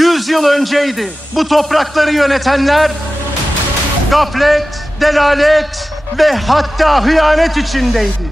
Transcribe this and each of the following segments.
100 yıl önceydi. Bu toprakları yönetenler gaflet, delalet ve hatta hıyanet içindeydi.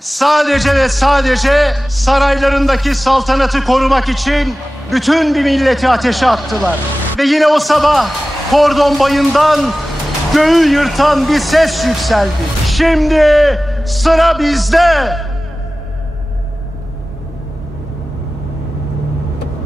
Sadece ve sadece saraylarındaki saltanatı korumak için bütün bir milleti ateşe attılar. Ve yine o sabah kordon bayından göğü yırtan bir ses yükseldi. Şimdi sıra bizde.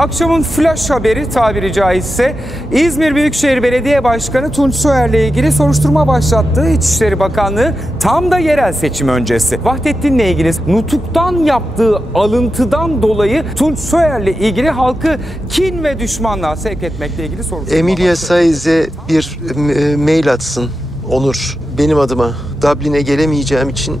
Akşamın flash haberi tabiri caizse İzmir Büyükşehir Belediye Başkanı Tunç Soyer'le ilgili soruşturma başlattığı İçişleri Bakanlığı tam da yerel seçim öncesi. Vahdettin'le ilgili nutuktan yaptığı alıntıdan dolayı Tunç Soyer'le ilgili halkı kin ve düşmanlığa sevk etmekle ilgili soruşturma Emilia. Saiz'e bir e, mail atsın Onur. Benim adıma Dublin'e gelemeyeceğim için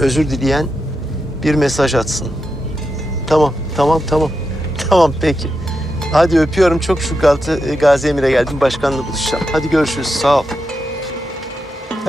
özür dileyen bir mesaj atsın. Tamam, tamam, tamam. Tamam peki. Hadi öpüyorum çok şükür altı e, Gazi Emir'e geldim. Başkanla buluşacağım. Hadi görüşürüz. Sağ ol.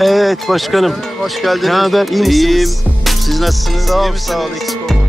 Evet başkanım. Hoş geldiniz. Ne haber? İyi misiniz? İyiyim. Siz nasılsınız? Sağ İyi ol, sağ ol. misiniz? Eksik olma.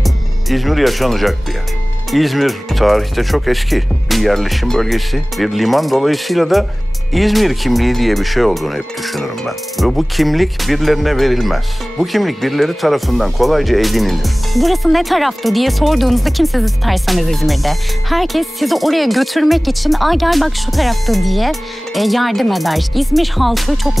İzmir yaşanacak bir yer. İzmir tarihte çok eski bir yerleşim bölgesi, bir liman dolayısıyla da İzmir kimliği diye bir şey olduğunu hep düşünürüm ben. Ve bu kimlik birilerine verilmez. Bu kimlik birileri tarafından kolayca edinilir. Burası ne tarafta diye sorduğunuzda kim sizi tutarsanız İzmir'de. Herkes sizi oraya götürmek için aa gel bak şu tarafta diye e, yardım eder. İzmir halkı çok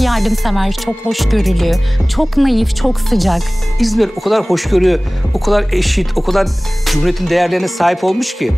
yardımsever, çok hoşgörülü, çok naif, çok sıcak. İzmir o kadar hoşgörü, o kadar eşit, o kadar Cumhuriyet'in değerlerine sahip olmuş ki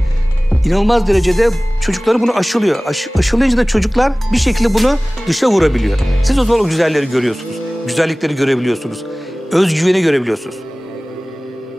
inanılmaz derecede çocukları bunu aşılıyor. Aş, aşılayınca da çocuklar bir şekilde bunu dışa vurabiliyor. Siz o zaman o güzelleri görüyorsunuz. Güzellikleri görebiliyorsunuz. Özgüveni görebiliyorsunuz.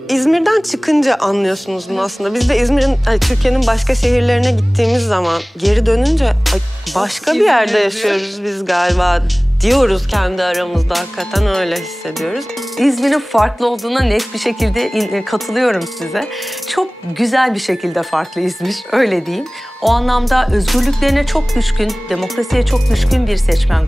İzmir'den çıkınca anlıyorsunuz bunu aslında. Biz de İzmir'in, hani Türkiye'nin başka şehirlerine gittiğimiz zaman geri dönünce "Ay, başka bir yerde yaşıyoruz biz galiba diyoruz kendi aramızda. Hakikaten öyle hissediyoruz. İzmir'in farklı olduğuna net bir şekilde in- katılıyorum size. Çok güzel bir şekilde farklı İzmir, öyle diyeyim. O anlamda özgürlüklerine çok düşkün, demokrasiye çok düşkün bir seçmen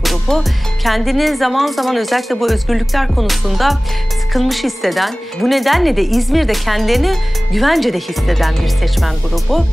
grubu. Kendini zaman zaman özellikle bu özgürlükler konusunda sıkılmış hisseden, bu nedenle de İzmir'de kendilerini güvencede hisseden bir seçmen grubu.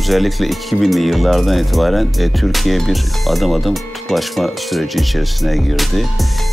Özellikle 2000'li yıllardan itibaren e, Türkiye bir adım adım kutuplaşma süreci içerisine girdi.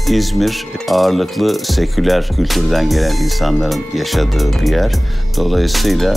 İzmir ağırlıklı seküler kültürden gelen insanların yaşadığı bir yer. Dolayısıyla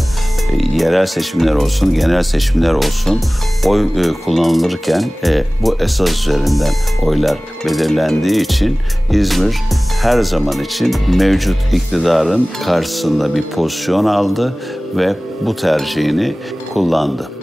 e, yerel seçimler olsun, genel seçimler olsun oy e, kullanılırken e, bu esas üzerinden oylar belirlendiği için İzmir her zaman için mevcut iktidarın karşısında bir pozisyon aldı ve bu tercihini kullandı.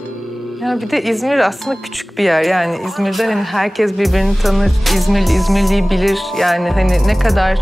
Ya bir de İzmir aslında küçük bir yer. Yani İzmir'de hani herkes birbirini tanır. İzmirli İzmirliyi bilir. Yani hani ne kadar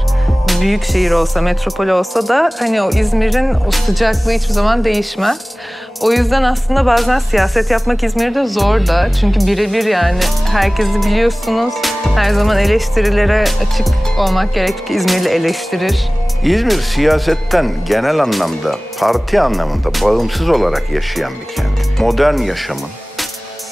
büyük şehir olsa, metropol olsa da hani o İzmir'in o sıcaklığı hiçbir zaman değişmez. O yüzden aslında bazen siyaset yapmak İzmir'de zor da. Çünkü birebir yani herkesi biliyorsunuz. Her zaman eleştirilere açık olmak gerekir ki İzmirli eleştirir. İzmir siyasetten genel anlamda, parti anlamında bağımsız olarak yaşayan bir kent. Modern yaşamın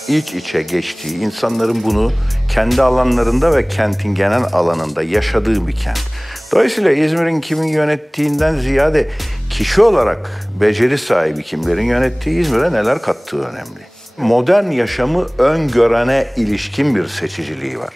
iç içe geçtiği, insanların bunu kendi alanlarında ve kentin genel alanında yaşadığı bir kent. Dolayısıyla İzmir'in kimin yönettiğinden ziyade kişi olarak beceri sahibi kimlerin yönettiği İzmir'e neler kattığı önemli. Modern yaşamı öngörene ilişkin bir seçiciliği var.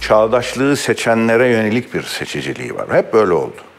Çağdaşlığı seçenlere yönelik bir seçiciliği var. Hep böyle oldu.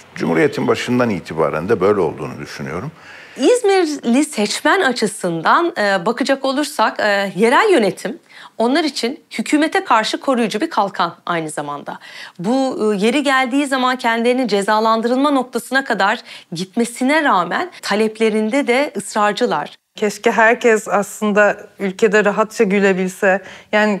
Cumhuriyet'in başından itibaren de böyle olduğunu düşünüyorum. İzmirli seçmen açısından e, bakacak olursak e, yerel yönetim onlar için hükümete karşı koruyucu bir kalkan aynı zamanda. Bu e, yeri geldiği zaman kendilerini cezalandırılma noktasına kadar gitmesine rağmen taleplerinde de ısrarcılar. Keşke herkes aslında ülkede rahatça gülebilse. Yani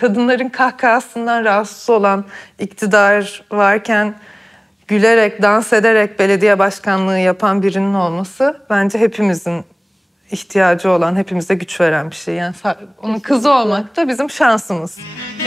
kadınların kahkahasından rahatsız olan iktidar varken gülerek, dans ederek belediye başkanlığı yapan birinin olması bence hepimizin ihtiyacı olan, hepimize güç veren bir şey. Yani onun kızı olmak da bizim şansımız.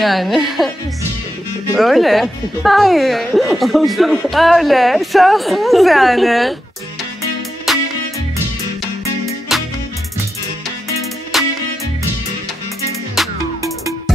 Yani öyle. Hayır. öyle. Şansımız yani.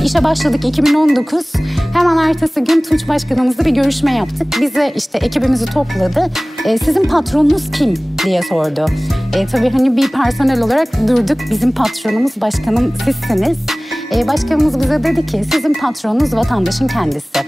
İşe başladık 2019. Hemen ertesi gün Tunç Başkanımızla bir görüşme yaptık. Bize işte ekibimizi topladı. E, sizin patronunuz kim diye sordu. E, tabii hani bir personel olarak durduk. Bizim patronumuz başkanım sizsiniz. E, başkanımız bize dedi ki sizin patronunuz vatandaşın kendisi.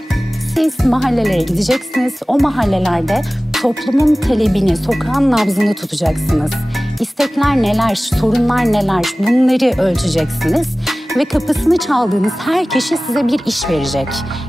Siz mahallelere gideceksiniz. O mahallelerde toplumun talebini, sokağın nabzını tutacaksınız. İstekler neler, sorunlar neler bunları ölçeceksiniz. Ve kapısını çaldığınız her kişi size bir iş verecek.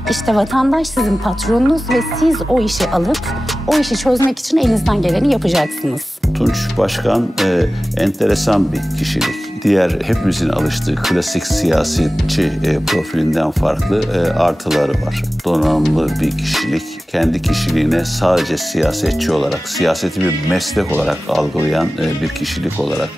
İşte vatandaş sizin patronunuz ve siz o işi alıp o işi çözmek için elinizden geleni yapacaksınız. Tunç Başkan e, enteresan bir kişilik. Diğer hepimizin alıştığı klasik siyasetçi e, profilinden farklı e, artıları var. Donanımlı bir kişilik, kendi kişiliğine sadece siyasetçi olarak, siyaseti bir meslek olarak algılayan e, bir kişilik olarak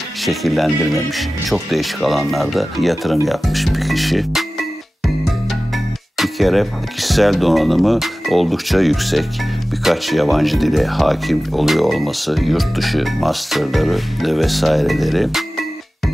şekillendirmemiş. Çok değişik alanlarda yatırım yapmış bir kişi. Bir kere kişisel donanımı oldukça yüksek. Birkaç yabancı dile hakim oluyor olması, yurt dışı masterları vesaireleri.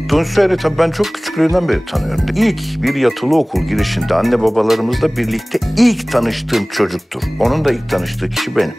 Tunç Soyer'i tabii ben çok küçüklüğünden beri tanıyorum. İlk bir yatılı okul girişinde anne babalarımızla birlikte ilk tanıştığım çocuktur. Onun da ilk tanıştığı kişi benim.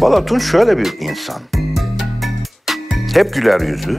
Valla Tunç şöyle bir insan. Hep güler yüzlü,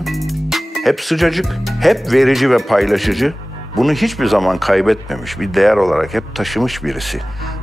hep sıcacık, hep verici ve paylaşıcı. Bunu hiçbir zaman kaybetmemiş, bir değer olarak hep taşımış birisi.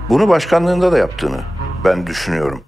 Bunu başkanlığında da yaptığını ben düşünüyorum.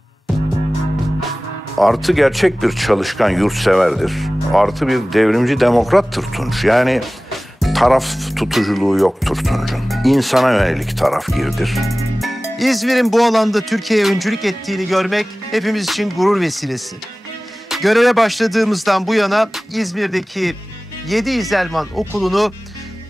Artı gerçek bir çalışkan yurtseverdir. Artı bir devrimci demokrattır Tunç. Yani taraf tutuculuğu yoktur Tunç'un. İnsana yönelik tarafgirdir. İzmir'in bu alanda Türkiye'ye öncülük ettiğini görmek hepimiz için gurur vesilesi. Göreve başladığımızdan bu yana İzmir'deki 7 İzelman okulunu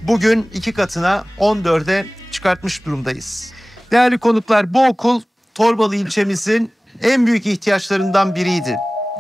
bugün iki katına 14'e çıkartmış durumdayız. Değerli konuklar bu okul Torbalı ilçemizin en büyük ihtiyaçlarından biriydi.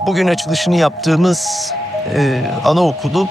Bugün açılışını yaptığımız e, anaokulu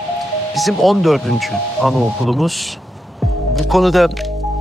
bizim 14. anaokulumuz. Bu konuda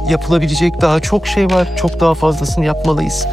yapılabilecek daha çok şey var. Çok daha fazlasını yapmalıyız.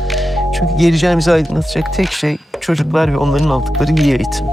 Çünkü geleceğimizi aydınlatacak tek şey çocuklar ve onların aldıkları iyi eğitim.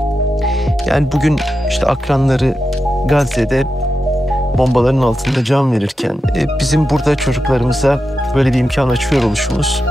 Yani bugün işte akranları Gazze'de bombaların altında can verirken e, bizim burada çocuklarımıza böyle bir imkan açıyor oluşumuz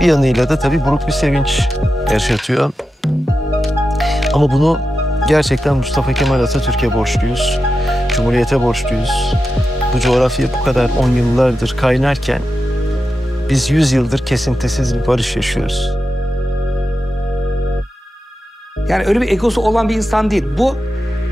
bir yanıyla da tabii buruk bir sevinç yaşatıyor. Ama bunu gerçekten Mustafa Kemal Atatürk'e borçluyuz. Cumhuriyete borçluyuz. Bu coğrafya bu kadar on yıllardır kaynarken biz yüz yıldır kesintisiz bir barış yaşıyoruz. Yani öyle bir egosu olan bir insan değil. Bu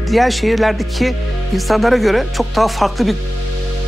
diğer şehirlerdeki insanlara göre çok daha farklı bir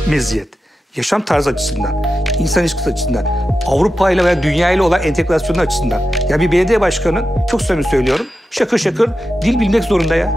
meziyet. Yaşam tarzı açısından, insan ilişkisi açısından, Avrupa ile veya dünya ile olan entegrasyonu açısından. Ya bir belediye başkanı, çok samimi söylüyorum, şakır şakır dil bilmek zorunda ya.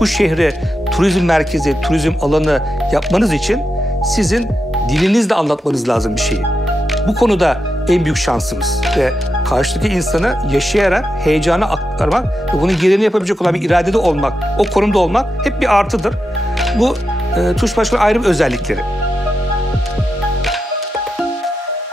Bu şehri turizm merkezi, turizm alanı yapmanız için sizin dilinizle anlatmanız lazım bir şeyi. Bu konuda en büyük şansımız ve karşıdaki insanı yaşayarak heyecanı aktarmak ve bunun gereğini yapabilecek olan bir iradede olmak, o konumda olmak hep bir artıdır. Bu e, Tuş Başkanı ayrı bir özellikleri.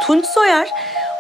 Tunç Soyer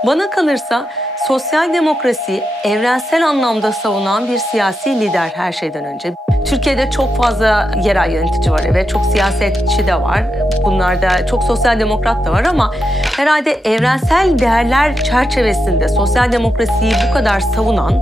bana kalırsa sosyal demokrasiyi evrensel anlamda savunan bir siyasi lider her şeyden önce. Türkiye'de çok fazla yerel yönetici var ve çok siyasetçi de var. Bunlarda çok sosyal demokrat da var ama herhalde evrensel değerler çerçevesinde sosyal demokrasiyi bu kadar savunan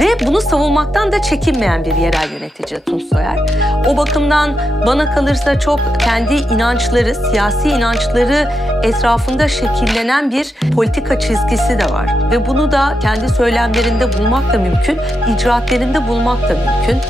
ve bunu savunmaktan da çekinmeyen bir yerel yönetici Tunç Soyer. O bakımdan bana kalırsa çok kendi inançları, siyasi inançları etrafında şekillenen bir politika çizgisi de var. Ve bunu da kendi söylemlerinde bulmak da mümkün, icraatlerinde bulmak da mümkün.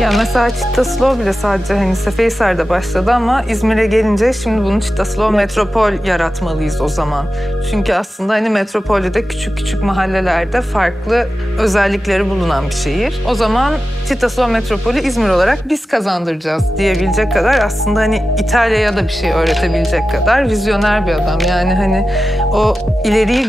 Ya mesela Çittaslow bile sadece hani Seferihisar'da başladı ama İzmir'e gelince şimdi bunu Çittaslow metropol yaratmalıyız o zaman. Çünkü aslında hani metropolde de küçük küçük mahallelerde farklı özellikleri bulunan bir şehir. O zaman Çittaslow metropolü İzmir olarak biz kazandıracağız diyebilecek kadar aslında hani İtalya'ya da bir şey öğretebilecek kadar vizyoner bir adam. Yani hani o ileriyi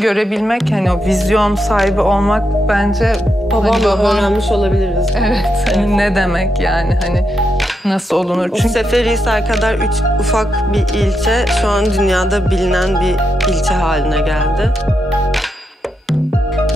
görebilmek, hani o vizyon sahibi olmak bence Babamla hani babam- öğrenmiş olabiliriz. Evet, hani ne demek yani hani nasıl olunur? Çünkü Seferihisar kadar üç ufak bir ilçe şu an dünyada bilinen bir ilçe haline geldi.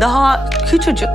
Daha küçücük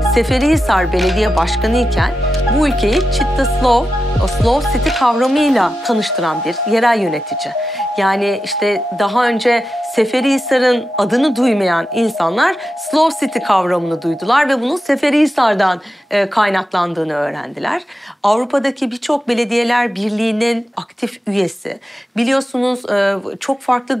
Seferihisar Belediye Başkanı iken bu ülkeyi Chitta Slow, o Slow City kavramıyla tanıştıran bir yerel yönetici. Yani işte daha önce Seferihisar'ın adını duymayan insanlar Slow City kavramını duydular ve bunun Seferihisar'dan e, kaynaklandığını öğrendiler. Avrupa'daki birçok belediyeler birliğinin aktif üyesi. Biliyorsunuz e, çok farklı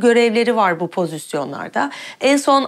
görevleri var bu pozisyonlarda. En son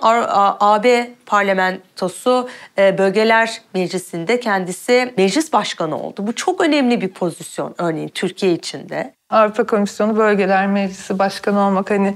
AB parlamentosu e, bölgeler meclisinde kendisi meclis başkanı oldu. Bu çok önemli bir pozisyon örneğin Türkiye içinde. Avrupa Komisyonu Bölgeler Meclisi Başkanı olmak hani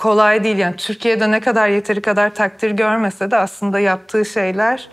kolay değil. Yani Türkiye'de ne kadar yeteri kadar takdir görmese de aslında yaptığı şeyler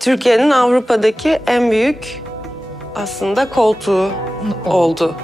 Türkiye'nin Avrupa'daki en büyük aslında koltuğu oldu.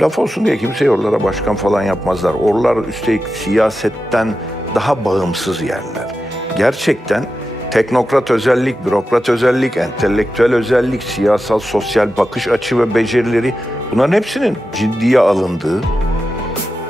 Laf olsun diye kimse oralara başkan falan yapmazlar. Oralar üstelik siyasetten daha bağımsız yerler. Gerçekten teknokrat özellik, bürokrat özellik, entelektüel özellik, siyasal, sosyal bakış açı ve becerileri bunların hepsinin ciddiye alındığı,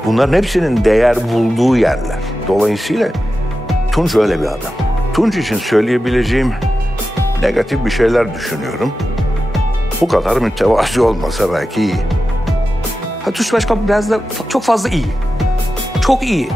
bunların hepsinin değer bulduğu yerler. Dolayısıyla Tunç öyle bir adam. Tunç için söyleyebileceğim negatif bir şeyler düşünüyorum. Bu kadar mütevazi olmasa belki iyi. Ha, Tunç Başkan biraz da çok fazla iyi. Çok iyi.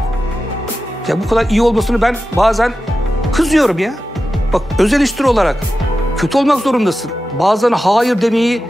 Ya bu kadar iyi olmasını ben bazen kızıyorum ya. Bak öz eleştiri olarak kötü olmak zorundasın. Bazen hayır demeyi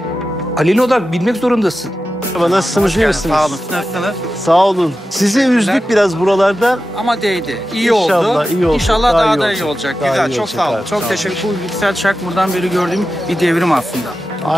aleni olarak bilmek zorundasın. Merhaba, nasılsınız, iyi misiniz? Sağ olun. Nasılsınız? Sağ olun. Sizi üzdük biraz buralarda. Ama değdi. İyi İnşallah oldu. iyi olacak, İnşallah daha daha, iyi da iyi olacak, daha Güzel, iyi çok olacak sağ olun. abi, Çok sağ teşekkür Bu Yüksel Çakmur'dan beri gördüğüm bir devrim aslında.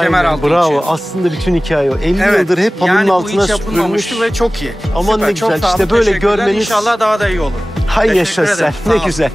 Kemer Aynen, altı bravo. işi. Aslında bütün hikaye o. 50 Evet. yıldır hep halının yani bu altına hiç yapılmamıştı süpürülmüş. ve çok iyi. Aman Süper, ne güzel. sağ olun, İşte böyle teşekkürler. görmeniz- İnşallah daha da iyi olur. Hay Teşekkür yaşa sen. ederim, sağ Ne olun. güzel.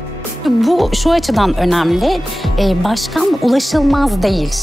Bu şu açıdan önemli. Ee, başkan ulaşılmaz değil.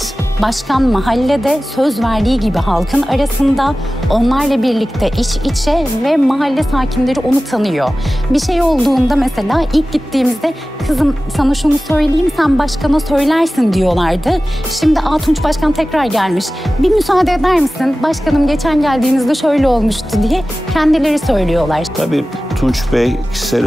Başkan mahallede söz verdiği gibi halkın arasında onlarla birlikte iç içe ve mahalle sakinleri onu tanıyor. Bir şey olduğunda mesela ilk gittiğimizde kızım sana şunu söyleyeyim sen başkana söylersin diyorlardı. Şimdi Aa Tunç Başkan tekrar gelmiş. Bir müsaade eder misin? Başkanım geçen geldiğinizde şöyle olmuştu diye kendileri söylüyorlar. Tabii Tunç Bey kişisel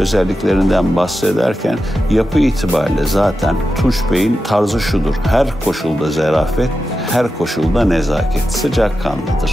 özelliklerinden bahsederken yapı itibariyle zaten Tunç Bey'in tarzı şudur. Her koşulda zarafet, her koşulda nezaket. Sıcakkanlıdır.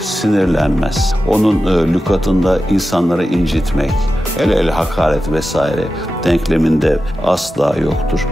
Sinirlenmez. Onun e, lükatında insanları incitmek, hele hele hakaret vesaire denkleminde asla yoktur.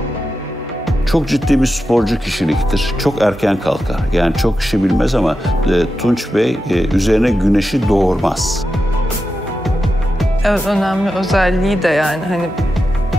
Çok ciddi bir sporcu kişiliktir. Çok erken kalkar. Yani çok kişi bilmez ama e, Tunç Bey e, üzerine güneşi doğurmaz. Evet önemli özelliği de yani hani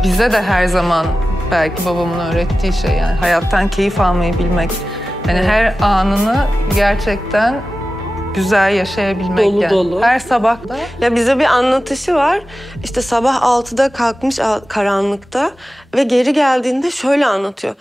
bize de her zaman belki babamın öğrettiği şey yani hayattan keyif almayı bilmek. Hani her anını gerçekten güzel yaşayabilmek Dolu yani. dolu. Her sabah da Ya bize bir anlatışı var. İşte sabah 6'da kalkmış al- karanlıkta ve geri geldiğinde şöyle anlatıyor.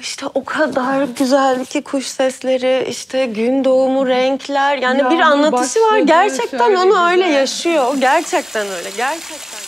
İşte o kadar güzeldi ki kuş sesleri, işte gün doğumu, renkler. Yani bir Yağmur anlatışı var. Gerçekten onu öyle güzel. yaşıyor. Gerçekten öyle. Gerçekten.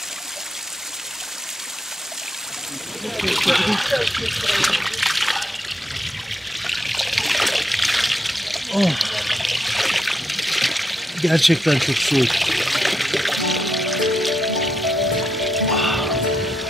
Gerçekten çok soğuk.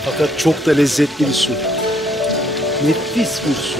Fakat çok da lezzetli bir su. Nefis bir su.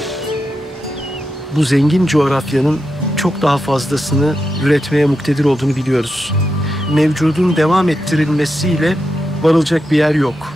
Bu zengin coğrafyanın çok daha fazlasını üretmeye muktedir olduğunu biliyoruz. Mevcudun devam ettirilmesiyle varılacak bir yer yok.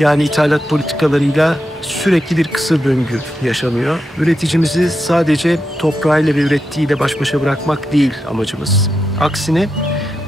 Yani ithalat politikalarıyla sürekli bir kısır döngü yaşanıyor. Üreticimizi sadece toprağıyla ve ürettiğiyle baş başa bırakmak değil amacımız. Aksine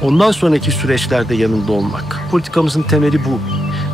ondan sonraki süreçlerde yanında olmak. Politikamızın temeli bu.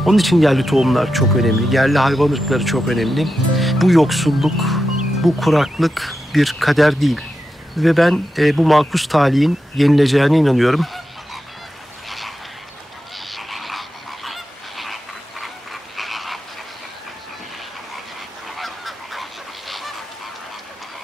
Onun için yerli tohumlar çok önemli, yerli hayvan ırkları çok önemli. Bu yoksulluk, bu kuraklık bir kader değil. Ve ben e, bu makus talihin yenileceğine inanıyorum.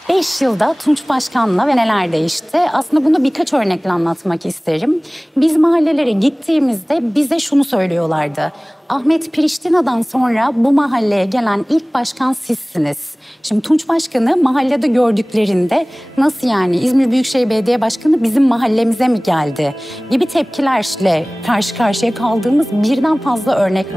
Beş yılda Tunç Başkan'la ve neler değişti? Aslında bunu birkaç örnekle anlatmak isterim. Biz mahallelere gittiğimizde bize şunu söylüyorlardı. Ahmet Priştina'dan sonra bu mahalleye gelen ilk başkan sizsiniz. Şimdi Tunç Başkan'ı mahallede gördüklerinde nasıl yani İzmir Büyükşehir Belediye Başkanı bizim mahallemize mi geldi gibi tepkilerle karşı karşıya kaldığımız birden fazla örnek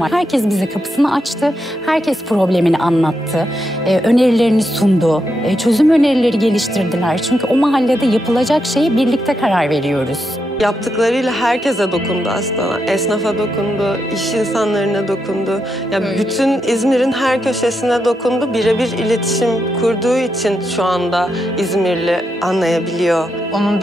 var. Herkes bize kapısını açtı, herkes problemini anlattı, e, önerilerini sundu, e, çözüm önerileri geliştirdiler. Çünkü o mahallede yapılacak şeyi birlikte karar veriyoruz. Yaptıklarıyla herkese dokundu aslında. Esnafa dokundu, iş insanlarına dokundu. Ya bütün İzmir'in her köşesine dokundu. Birebir iletişim kurduğu için şu anda İzmirli anlayabiliyor. Onun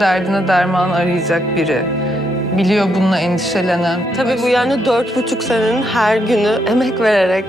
derdine derman arayacak biri. Biliyor bununla endişelenen. Tabii bu yani dört buçuk senenin her günü emek vererek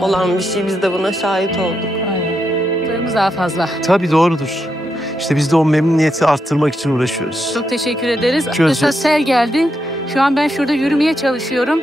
olan bir şey. Biz de buna şahit olduk. daha fazla. Tabii doğrudur. İşte biz de o memnuniyeti arttırmak için uğraşıyoruz. Çok teşekkür ederiz. Çözeceğiz. Mesela sel geldi. Şu an ben şurada yürümeye çalışıyorum.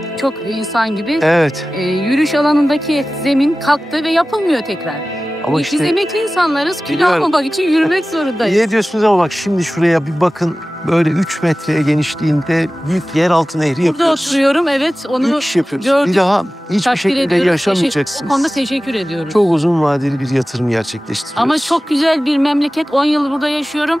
Çok insan gibi. Evet. Ee, yürüyüş alanındaki zemin kalktı ve yapılmıyor tekrar. Ama Biz işte- emekli insanlarız. Kilo almamak için yürümek zorundayız. İyi diyorsunuz ama bak şimdi şuraya bir bakın. Böyle 3 metre genişliğinde büyük yeraltı nehri Burada yapıyoruz. oturuyorum evet onu Büyük iş yapıyoruz. gördük. Bir daha hiçbir Takdir şekilde ediyoruz. yaşamayacaksınız. Teşekkür- O konuda teşekkür ediyoruz. Çok uzun vadeli bir yatırım gerçekleştiriyoruz. Ama çok güzel bir memleket. 10 yıl burada yaşıyorum.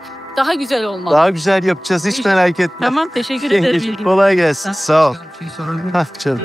Daha güzel olmalı. Daha güzel yapacağız hiç merak etme. Tamam teşekkür ederim. Yengeciğim, ilginiz kolay gelsin. Sağ ol. Hah canım.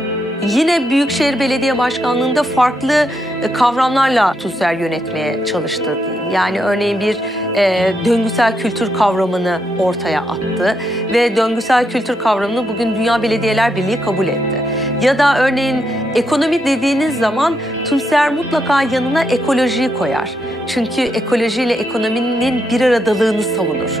Yine Büyükşehir Belediye Başkanlığı'nda farklı kavramlarla TUSER yönetmeye çalıştı. Yani örneğin bir e, döngüsel kültür kavramını ortaya attı ve döngüsel kültür kavramını bugün Dünya Belediyeler Birliği kabul etti. Ya da örneğin ekonomi dediğiniz zaman TUSER mutlaka yanına ekolojiyi koyar. Çünkü ekolojiyle ekonominin bir aradalığını savunur.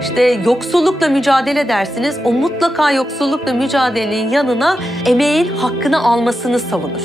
İşte yoksullukla mücadele dersiniz, o mutlaka yoksullukla mücadelenin yanına emeğin hakkını almasını savunur.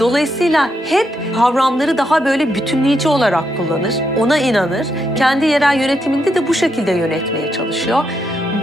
Dolayısıyla hep kavramları daha böyle bütünleyici olarak kullanır, ona inanır. Kendi yerel yönetiminde de bu şekilde yönetmeye çalışıyor.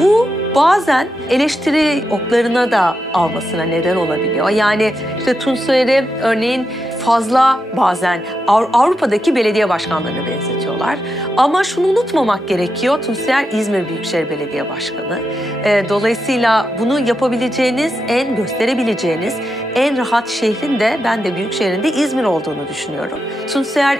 Bu bazen eleştiri oklarına da almasına neden olabiliyor. Yani işte Tunçer'i örneğin fazla bazen Av- Avrupa'daki belediye başkanlarına benzetiyorlar. Ama şunu unutmamak gerekiyor. Tunçer İzmir Büyükşehir Belediye Başkanı. Ee, dolayısıyla bunu yapabileceğiniz, en gösterebileceğiniz en rahat şehrin de ben de Büyükşehir'in de İzmir olduğunu düşünüyorum. Tunçer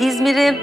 İzmir'i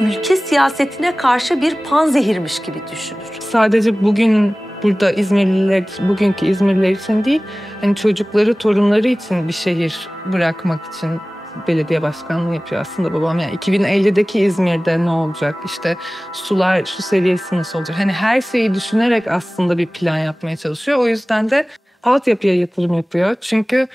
ülke siyasetine karşı bir panzehirmiş gibi düşünür. Sadece bugün burada İzmirliler, bugünkü İzmirliler için değil, hani çocukları, torunları için bir şehir bırakmak için belediye başkanlığı yapıyor aslında babam. Yani 2050'deki İzmir'de ne olacak? İşte sular, su seviyesi nasıl olacak? Hani her şeyi düşünerek aslında bir plan yapmaya çalışıyor. O yüzden de altyapıya yatırım yapıyor. Çünkü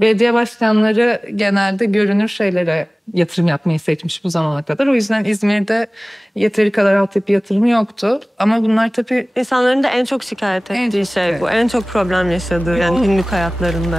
belediye başkanları genelde görünür şeylere yatırım yapmayı seçmiş bu zamana kadar. O yüzden İzmir'de yeteri kadar altyapı yatırımı yoktu. Ama bunlar tabii... İnsanların da en çok şikayet ettiği şey bu. En çok problem yaşadığı yani günlük hayatlarında.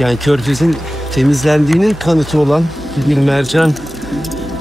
Yani körfezin temizlendiğinin kanıtı olan bir mercan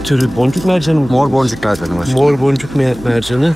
türü boncuk mercanı mı? Mor boncuk mercanı var. Mor boncuk mer- mercanı.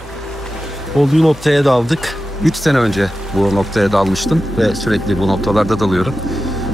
Olduğu noktaya daldık. 3 sene önce bu noktaya dalmıştım ve sürekli bu noktalarda dalıyorum.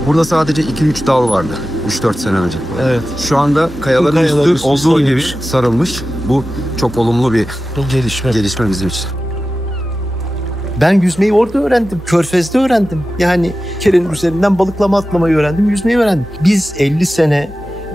Burada sadece 2-3 dal vardı 3-4 sene önce. Evet. Şu anda kayaların Bu kayalar üstü olduğu gibi sarılmış. Bu çok olumlu bir gelişme. gelişme bizim için. Ben yüzmeyi orada öğrendim. Körfez'de öğrendim. Yani kerenin üzerinden balıklama atlamayı öğrendim. Yüzmeyi öğrendim. Biz 50 sene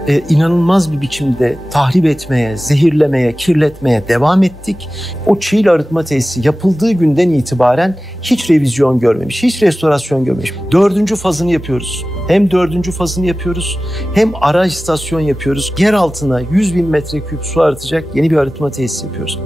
e, inanılmaz bir biçimde tahrip etmeye, zehirlemeye, kirletmeye devam ettik. O çiğli arıtma tesisi yapıldığı günden itibaren hiç revizyon görmemiş, hiç restorasyon görmemiş. Dördüncü fazını yapıyoruz. Hem dördüncü fazını yapıyoruz hem ara istasyon yapıyoruz. Yer altına 100 bin metreküp su arıtacak yeni bir arıtma tesisi yapıyoruz.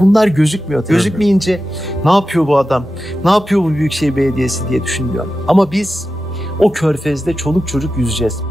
Bunlar gözükmüyor. Gözükmeyince ne yapıyor bu adam? Ne yapıyor bu Büyükşehir Belediyesi diye düşünüyor. Ama biz o körfezde çoluk çocuk yüzeceğiz.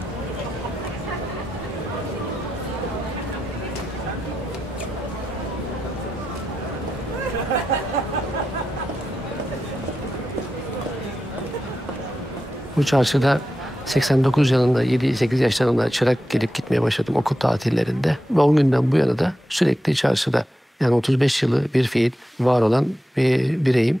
Bu çarşıda 89 yılında 7-8 yaşlarında çırak gelip gitmeye başladım okul tatillerinde. Ve o günden bu yana da sürekli çarşıda yani 35 yılı bir fiil var olan bir bireyim.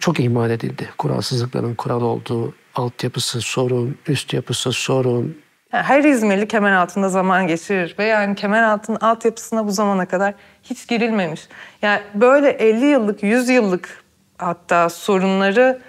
Çok ihmal edildi. Kuralsızlıkların kural olduğu, altyapısı sorun, üst yapısı sorun, her İzmirli kemer altında zaman geçirir ve yani kemer altının altyapısına bu zamana kadar hiç girilmemiş. Yani böyle 50 yıllık, 100 yıllık hatta sorunları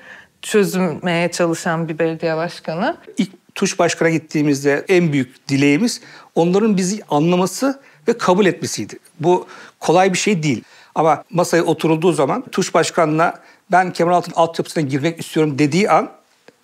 çözmeye çalışan bir belediye başkanı. İlk Tuş Başkan'a gittiğimizde en büyük dileğimiz onların bizi anlaması ve kabul etmesiydi. Bu kolay bir şey değil. Ama masaya oturulduğu zaman Tuş Başkan'la ben Kemeraltın altyapısına girmek istiyorum dediği an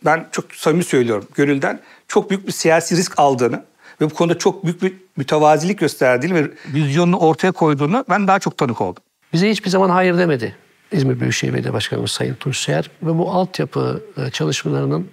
ben çok samimi söylüyorum gönülden çok büyük bir siyasi risk aldığını ve bu konuda çok büyük bir mütevazilik gösterdiğini ve vizyonunu ortaya koyduğunu ben daha çok tanık oldum. Bize hiçbir zaman hayır demedi İzmir Büyükşehir Belediye Başkanımız Sayın Tunç Soyer ve bu altyapı e, çalışmalarının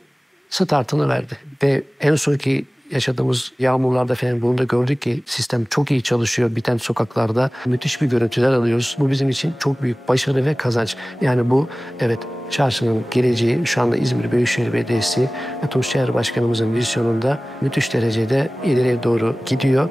startını verdi. Ve en sonki yaşadığımız yağmurlarda falan bunu da gördük ki sistem çok iyi çalışıyor. Biten sokaklarda müthiş bir görüntüler alıyoruz. Bu bizim için çok büyük başarı ve kazanç. Yani bu evet çarşının geleceği şu anda İzmir Büyükşehir Belediyesi ve Tunç Soyer Başkanımızın vizyonunda müthiş derecede ileriye doğru gidiyor.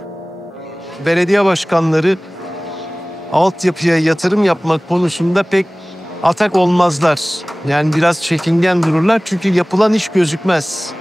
belediye başkanları altyapıya yatırım yapmak konusunda pek atak olmazlar. Yani biraz çekingen dururlar çünkü yapılan iş gözükmez.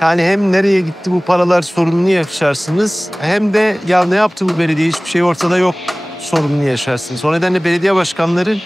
Yani hem nereye gitti bu paralar sorununu yaşarsınız hem de ya ne yaptı bu belediye hiçbir şey ortada yok sorununu yaşarsınız. O nedenle belediye başkanları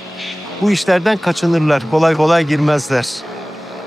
bu işlerden kaçınırlar. Kolay kolay girmezler.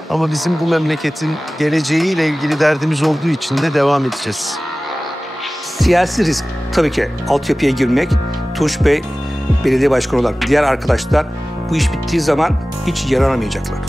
Ama bizim bu memleketin geleceğiyle ilgili derdimiz olduğu için de devam edeceğiz. Siyasi risk tabii ki altyapıya girmek. Tunç Bey belediye başkanı olarak diğer arkadaşlar bu iş bittiği zaman hiç yaranamayacaklar.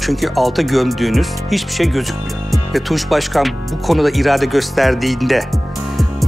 Çünkü alta gömdüğünüz hiçbir şey gözükmüyor. Ve Tunç Başkan bu konuda irade gösterdiğinde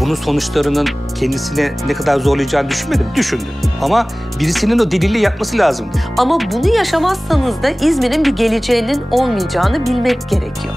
bunun sonuçlarının kendisine ne kadar zorlayacağını düşünmedim. Düşündü. Ama birisinin o delili yapması lazım. Ama bunu yaşamazsanız da İzmir'in bir geleceğinin olmayacağını bilmek gerekiyor.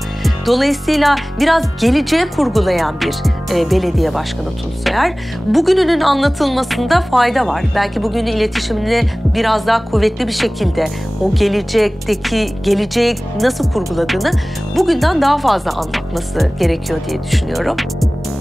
Dolayısıyla biraz geleceğe kurgulayan bir e, belediye başkanı Tunç Soyer. Bugününün anlatılmasında fayda var. Belki bugünün iletişimini biraz daha kuvvetli bir şekilde o gelecekteki geleceği nasıl kurguladığını bugünden daha fazla anlatması gerekiyor diye düşünüyorum.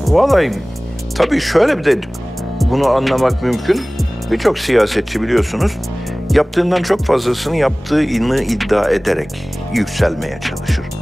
Vallahi tabii şöyle bir de bunu anlamak mümkün. Birçok siyasetçi biliyorsunuz yaptığından çok fazlasını yaptığını iddia ederek yükselmeye çalışır.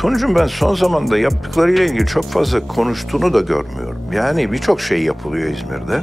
Tunç'un ben son zamanda yaptıklarıyla ilgili çok fazla konuştuğunu da görmüyorum. Yani birçok şey yapılıyor İzmir'de.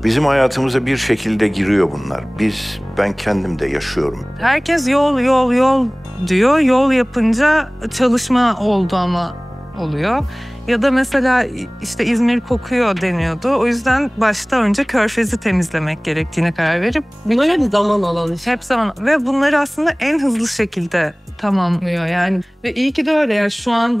Bizim hayatımıza bir şekilde giriyor bunlar. Biz, ben kendim de yaşıyorum. Herkes yol yol yol diyor. Yol yapınca çalışma oldu ama oluyor. Ya da mesela işte İzmir kokuyor deniyordu. O yüzden başta önce körfezi temizlemek gerektiğine karar verip... Bunlar hep zaman alan iş. Hep zaman. Ve bunları aslında en hızlı şekilde tamamlıyor yani. Ve iyi ki de öyle. Yani şu an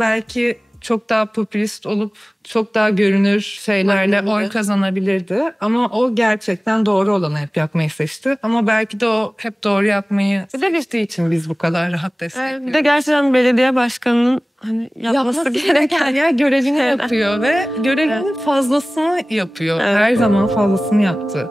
belki çok daha popülist olup çok daha görünür şeylerle oy kazanabilirdi. Ama o gerçekten doğru olanı hep yapmayı seçti. Ama belki de o hep doğru yapmayı seçtiği için biz bu kadar rahat destekliyoruz. Bir de gerçekten belediye başkanının hani yapması, gereken ya görevini yapıyor ve görevinin fazlasını yapıyor. Her zaman fazlasını yaptı.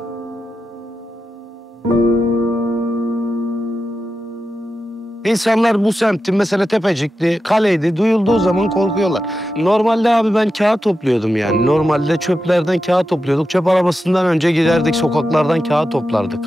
İnsanlar bu semtin mesela Tepecik'ti, Kale'ydi duyulduğu zaman korkuyorlar. Normalde abi ben kağıt topluyordum yani. Normalde çöplerden kağıt topluyorduk. Çöp arabasından önce giderdik sokaklardan kağıt toplardık.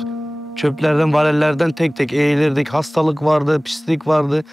Çöplerden, varellerden tek tek eğilirdik. Hastalık vardı, pislik vardı.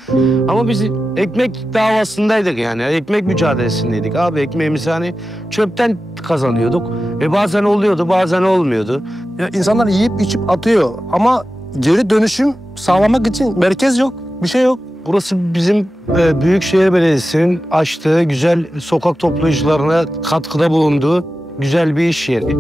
Ama biz ekmek davasındaydık yani. Ekmek mücadelesindeydik. Abi ekmeğimizi hani çöpten kazanıyorduk. Ve bazen oluyordu, bazen olmuyordu. Ya insanlar yiyip içip atıyor ama geri dönüşüm sağlamak için merkez yok, bir şey yok. Burası bizim e, Büyükşehir Belediyesi'nin açtığı güzel sokak toplayıcılarına katkıda bulunduğu güzel bir iş yeri.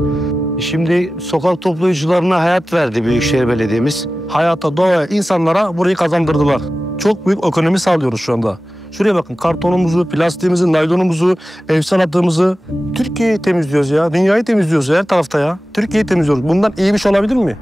Şimdi sokak toplayıcılarına hayat verdi Büyükşehir Belediye'miz. Hayata, doğaya, insanlara burayı kazandırdılar. Çok büyük ekonomi sağlıyoruz şu anda. Şuraya bakın kartonumuzu, plastiğimizi, naylonumuzu, ev sanatımızı Türkiye'yi temizliyoruz ya. Dünyayı temizliyoruz her tarafta ya. Türkiye'yi temizliyoruz. Bundan iyi bir şey olabilir mi?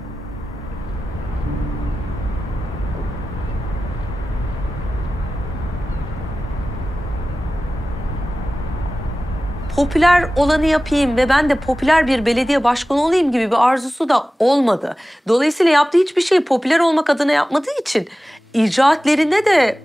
Popüler olanı yapayım ve ben de popüler bir belediye başkanı olayım gibi bir arzusu da olmadı. Dolayısıyla yaptığı hiçbir şeyi popüler olmak adına yapmadığı için icraatlerinde de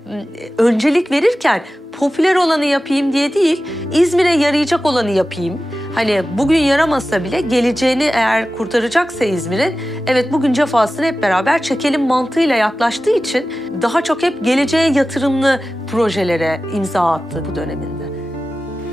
öncelik verirken popüler olanı yapayım diye değil, İzmir'e yarayacak olanı yapayım. Hani bugün yaramasa bile geleceğini eğer kurtaracaksa İzmir'in, evet bugün cefasını hep beraber çekelim mantığıyla yaklaştığı için daha çok hep geleceğe yatırımlı projelere imza attı bu döneminde.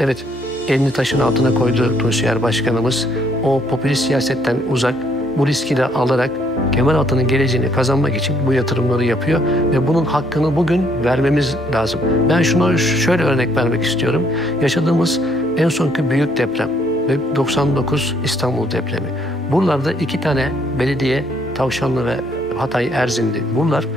Evet, elini taşın altına koydu Tunçer Başkanımız. O popülist siyasetten uzak, bu riski de alarak Kemeraltı'nın geleceğini kazanmak için bu yatırımları yapıyor ve bunun hakkını bugün vermemiz lazım. Ben şuna şöyle örnek vermek istiyorum. Yaşadığımız en sonki büyük deprem ve 99 İstanbul depremi. Buralarda iki tane belediye, Tavşanlı ve Hatay, Erzin'di. Bunlar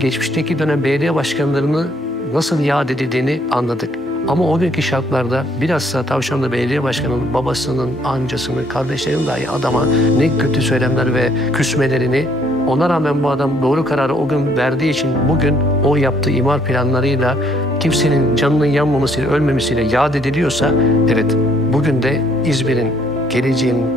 geçmişteki dönem belediye başkanlarını nasıl yad edildiğini anladık. Ama o günkü şartlarda bilhassa Tavşanlı Belediye Başkanı'nın babasının, amcasının, kardeşlerinin dahi adama ne kötü söylemler ve küsmelerini ona rağmen bu adam doğru kararı o gün verdiği için bugün o yaptığı imar planlarıyla kimsenin canının yanmamasıyla, ölmemesiyle yad ediliyorsa evet bugün de İzmir'in geleceğin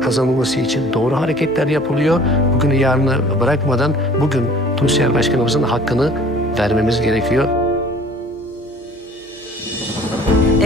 kazanılması için doğru hareketler yapılıyor. Bugünü yarını bırakmadan bugün Tunçer Başkanımızın hakkını vermemiz gerekiyor.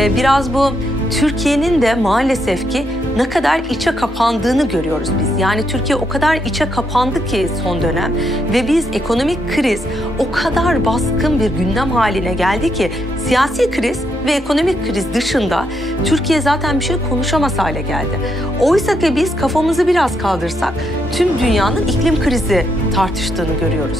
Ee, biraz bu Türkiye'nin de maalesef ki ne kadar içe kapandığını görüyoruz biz. Yani Türkiye o kadar içe kapandı ki son dönem ve biz ekonomik kriz o kadar baskın bir gündem haline geldi ki siyasi kriz ve ekonomik kriz dışında Türkiye zaten bir şey konuşamaz hale geldi. Oysa ki biz kafamızı biraz kaldırsak tüm dünyanın iklim krizi tartıştığını görüyoruz.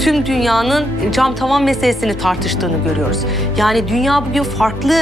Tüm dünyanın cam tavan meselesini tartıştığını görüyoruz. Yani dünya bugün farklı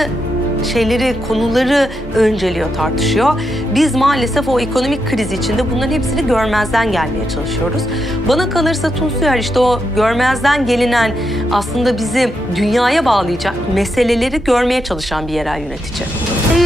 şeyleri, konuları önceliyor, tartışıyor. Biz maalesef o ekonomik kriz içinde bunların hepsini görmezden gelmeye çalışıyoruz. Bana kalırsa Tunsuyer işte o görmezden gelinen aslında bizi dünyaya bağlayacak meseleleri görmeye çalışan bir yerel yönetici.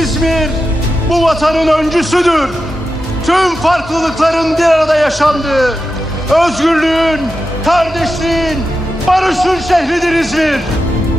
İzmir bu vatanın öncüsüdür. Tüm farklılıkların bir arada yaşandığı, özgürlüğün, kardeşliğin, barışın şehridir İzmir.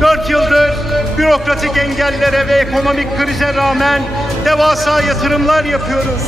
Dört yıldır bürokratik engellere ve ekonomik krize rağmen devasa yatırımlar yapıyoruz.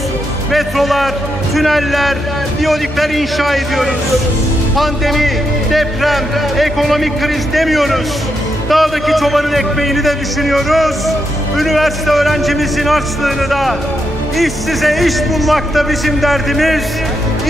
Metrolar, tüneller, biyolikler inşa ediyoruz. Pandemi, deprem, ekonomik kriz demiyoruz. Dağdaki çobanın ekmeğini de düşünüyoruz. Üniversite öğrencimizin harçlığını da. İşsize iş bulmak da bizim derdimiz.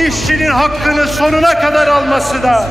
İşçinin hakkını sonuna kadar alması da.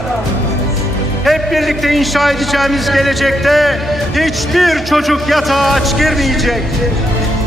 Hep birlikte inşa edeceğimiz gelecekte hiçbir çocuk yatağa aç girmeyecek.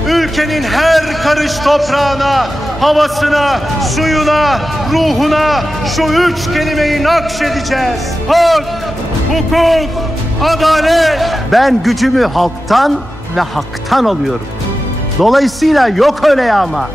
Ülkenin her karış toprağına, havasına, suyuna, ruhuna şu üç kelimeyi nakşedeceğiz. Hak, hukuk, adalet. Ben gücümü halktan ve haktan alıyorum. Dolayısıyla yok öyle yağma.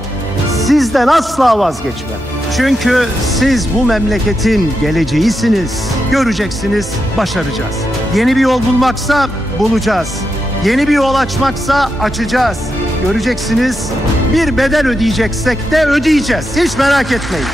Sizden asla vazgeçmem. Çünkü siz bu memleketin geleceğisiniz. Göreceksiniz, başaracağız. Yeni bir yol bulmaksa bulacağız. Yeni bir yol açmaksa açacağız. Göreceksiniz, bir bedel ödeyeceksek de ödeyeceğiz. Hiç merak etmeyin.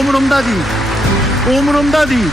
Umurumda değil. Umurumda değil.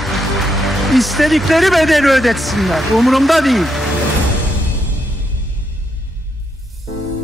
İstedikleri bedeli ödetsinler. Umurumda değil.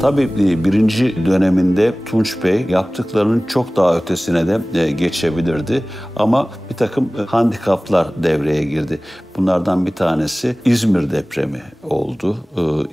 Tabii e, birinci döneminde Tunç Bey yaptıklarının çok daha ötesine de e, geçebilirdi. Ama bir takım e, handikaplar devreye girdi. Bunlardan bir tanesi İzmir depremi oldu.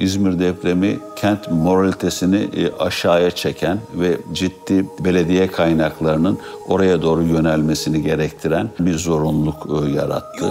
İzmir depremi kent moralitesini aşağıya çeken ve ciddi belediye kaynaklarının oraya doğru yönelmesini gerektiren bir zorunluluk yarattı.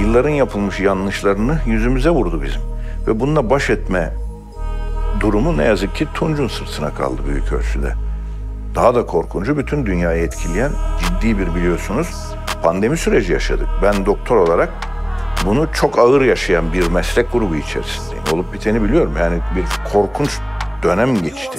Yılların yapılmış yanlışlarını yüzümüze vurdu bizim. Ve bununla baş etme durumu ne yazık ki Tunç'un sırtına kaldı büyük ölçüde. Daha da korkuncu bütün dünyayı etkileyen ciddi bir biliyorsunuz pandemi süreci yaşadık. Ben doktor olarak bunu çok ağır yaşayan bir meslek grubu içerisindeyim. Olup biteni biliyorum. Yani bir korkunç dönem geçti.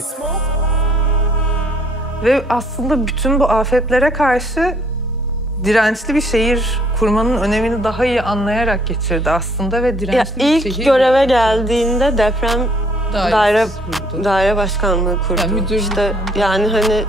Ve aslında bütün bu afetlere karşı dirençli bir şehir kurmanın önemini daha iyi anlayarak geçirdi aslında ve dirençli Ya bir ilk şehir göreve geldiğinde deprem Daire kurdu. daire başkanlığı kurdu. Yani müdür- işte yani hani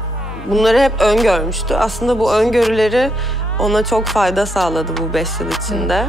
bunları hep öngörmüştü. Aslında bu öngörüleri ona çok fayda sağladı bu beş yıl içinde.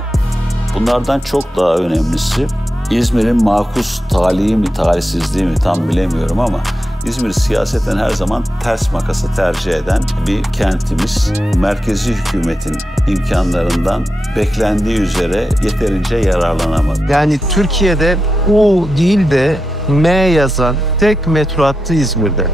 Bunlardan çok daha önemlisi İzmir'in makus talihi mi, talihsizliği mi tam bilemiyorum ama İzmir siyaseten her zaman ters makası tercih eden bir kentimiz. Merkezi hükümetin imkanlarından beklendiği üzere yeterince yararlanamadı. Yani Türkiye'de U değil de M yazan tek metro hattı İzmir'de.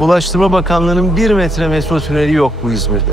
Ulaştırma Bakanlığı'nın bir metre metro tüneli yok bu İzmir'de.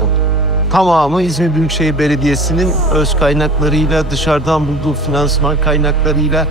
Tamamı İzmir Büyükşehir Belediyesi'nin öz kaynaklarıyla, dışarıdan bulduğu finansman kaynaklarıyla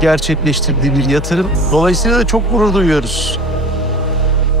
gerçekleştirdiği bir yatırım. Dolayısıyla da çok gurur duyuyoruz.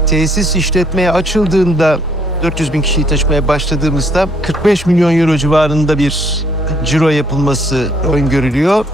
Tesis işletmeye açıldığında 400 bin kişiyi taşımaya başladığımızda 45 milyon euro civarında bir ciro yapılması öngörülüyor.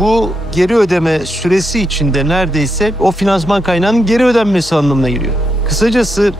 Bu geri ödeme süresi içinde neredeyse o finansman kaynağının geri ödenmesi anlamına geliyor. Kısacası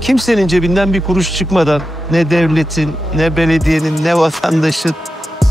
Kimsenin cebinden bir kuruş çıkmadan ne devletin, ne belediyenin, ne vatandaşın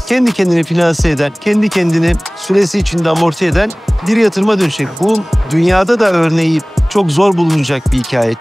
kendi kendini finanse eden, kendi kendini süresi içinde amorti eden bir yatırıma dönecek. Bu dünyada da örneği çok zor bulunacak bir hikaye.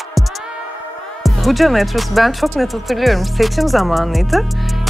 Buca metrosu ben çok net hatırlıyorum. Seçim zamanıydı.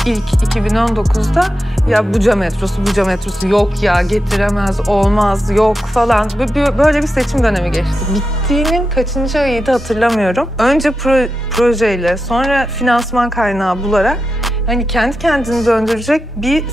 İlk 2019'da ya Buca metrosu, Buca metrosu yok ya getiremez, olmaz, yok falan. Bö- bö- Böyle bir seçim dönemi geçti. Bittiğinin kaçıncı ayıydı hatırlamıyorum. Önce pro- projeyle sonra finansman kaynağı bularak hani kendi kendini döndürecek bir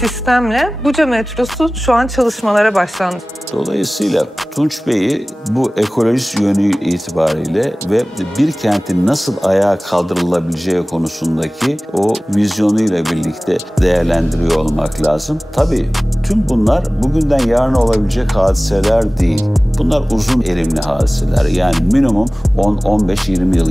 sistemle Buca metrosu şu an çalışmalara başlandı. Dolayısıyla Tunç Bey'i bu ekolojist yönü itibariyle ve bir kentin nasıl ayağa kaldırılabileceği konusundaki o vizyonuyla birlikte değerlendiriyor olmak lazım. Tabii tüm bunlar bugünden yarına olabilecek hadiseler değil. Bunlar uzun erimli hadiseler. Yani minimum 10-15-20 yıl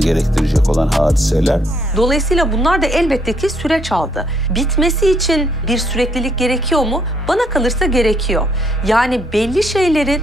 gerektirecek olan hadiseler. Dolayısıyla bunlar da elbette ki süreç aldı. Bitmesi için bir süreklilik gerekiyor mu? Bana kalırsa gerekiyor. Yani belli şeylerin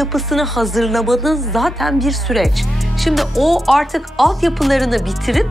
altyapısını hazırlamanın zaten bir süreç. Şimdi o artık altyapılarını bitirip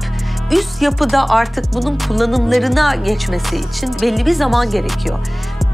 üst yapıda artık bunun kullanımlarına geçmesi için belli bir zaman gerekiyor.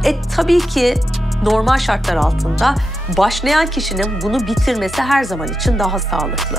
E tabii ki normal şartlar altında başlayan kişinin bunu bitirmesi her zaman için daha sağlıklı.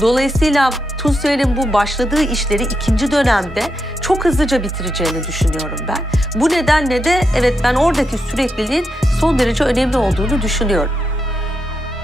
Dolayısıyla Tunçer'in bu başladığı işleri ikinci dönemde çok hızlıca bitireceğini düşünüyorum ben. Bu nedenle de evet ben oradaki sürekliliğin son derece önemli olduğunu düşünüyorum.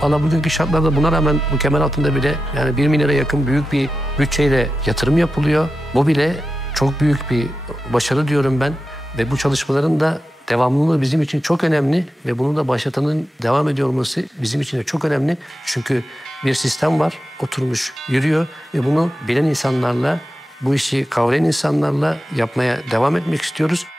Valla bugünkü şartlarda buna rağmen bu kemer altında bile yani 1 milyara yakın büyük bir bütçeyle yatırım yapılıyor. Bu bile çok büyük bir başarı diyorum ben. Ve bu çalışmaların da devamlılığı bizim için çok önemli ve bunu da başlatanın devam ediyor olması bizim için de çok önemli. Çünkü bir sistem var, oturmuş, yürüyor ve bunu bilen insanlarla, bu işi kavrayan insanlarla yapmaya devam etmek istiyoruz.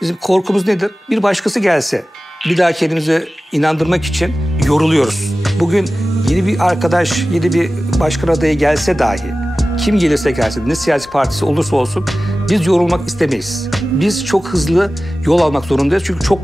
Bizim korkumuz nedir? Bir başkası gelse bir daha kendimizi inandırmak için yoruluyoruz. Bugün yeni bir arkadaş, yeni bir başkan adayı gelse dahi, kim gelirse gelsin, ne siyasi partisi olursa olsun biz yorulmak istemeyiz. Biz çok hızlı yol almak zorundayız çünkü çok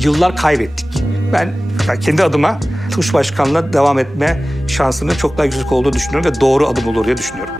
yıllar kaybettik. Ben ben kendi adıma Tuş Başkan'la devam etme şansının çok daha yüksek olduğunu düşünüyorum ve doğru adım olur diye düşünüyorum.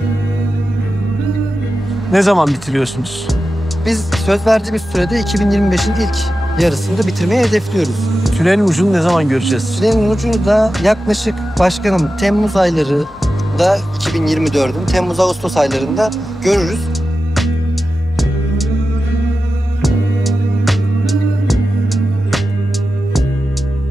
Ne zaman bitiriyorsunuz? Biz söz verdiğimiz sürede 2025'in ilk yarısında bitirmeyi hedefliyoruz. Tünelin ucunu ne zaman göreceğiz? Tünelin ucunu da yaklaşık başkanım Temmuz ayları da 2024'ün Temmuz-Ağustos aylarında görürüz.